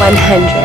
100.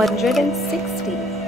160.